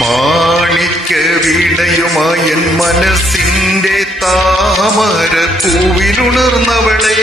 മാണിക്ക വിളയുമായൻ എൻ മനസ്സിന്റെ താമര പൂവിലുണർന്നവളെ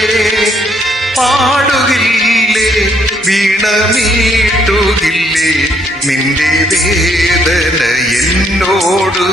പാടുകില്ലേ വീണമീട്ടുകില്ലേ? നിന്റെ വേദന എന്നോട്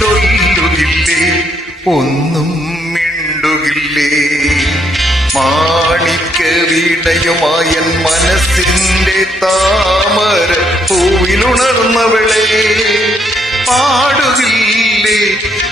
ചൊല്ലുകില്ലേ ഒന്നും മിണ്ടുകില്ലേ? മാണിക്ക വിടയുമായൻ മനസ്സിന്റെ താമര പൂവിലുണർന്നവളെ പാടുകില്ലേ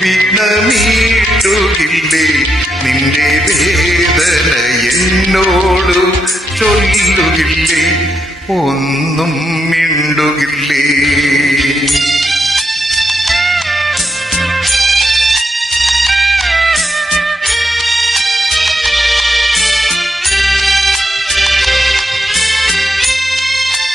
വീണമീട്ടുകില്ലേ നിന്റെ വേദന എന്നോട് ചൊല്ലുകില്ലേ ഒന്നും മിണ്ടുകില്ലേ.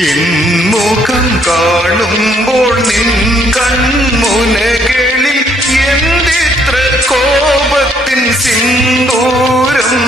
മുഖം കാണുമ്പോൾ നിൻ കൺമുനകളിൽ എന്തിത്ര കോപത്തിൻ സിന്ദൂരം?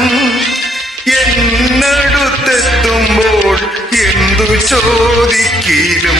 എന്നടുത്തെത്തുമ്പോൾ എന്തു ചോദിക്കിലും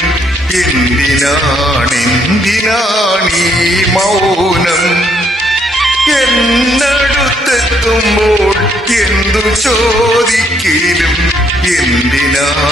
എന്തിനാണെന്തിനാണീ മൗനം? എന്നടുത്തെത്തുമ്പോൾ എന്തു ചോദിക്കിലും എന്തിനാണെന്തിനാണീ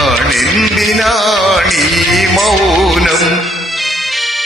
മൗനം.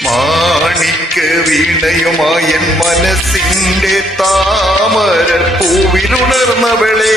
മാണിക്ക വീണയുമായ മനസ്സിന്റെ താമര പൂവിലുണർന്നവളെ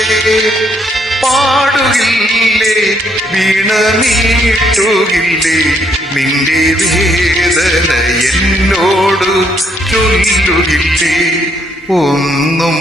പാടുകില്ലേ വീണ നീട്ടുകില്ലേ നിന്റെ വേദന എന്നോട് ചൊല്ലുകില്ലേ ഒന്നും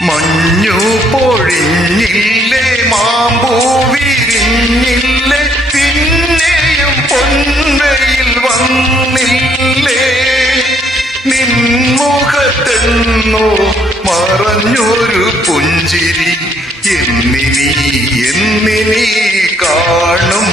മഞ്ഞു പൊഴിഞ്ഞില്ലേ മാമ്പൂ വിരിഞ്ഞില്ലേ പിന്നെയും പൊന്നയിൽ വന്നില്ലേ? നിൻമുഖത്തെന്നോ മറഞ്ഞൊരു പുഞ്ചിരി എന്നിനി എന്നിനി കാണും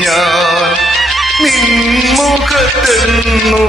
ഞാൻ. നിൻമുഖത്തെന്നോ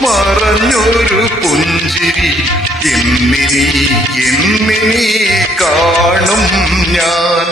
മറഞ്ഞൊരു പുഞ്ചിരി എന്നിനി കാണും ഞാൻ.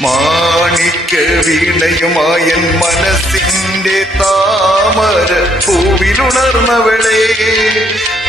മാണിക്ക വീണയുമായൻ മനസ്സിന്റെ താമര പൂവിലുണർന്നവളെ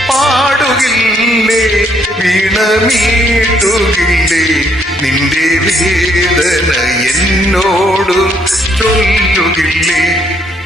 പാടുകില്ലേ വീണമീട്ടുകില്ലേ നിന്റെ വേദന എന്നോട് ചൊല്ലുകില്ലേ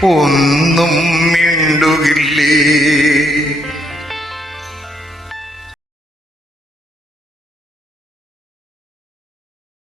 ഒന്നും മിണ്ടുകില്ലേ.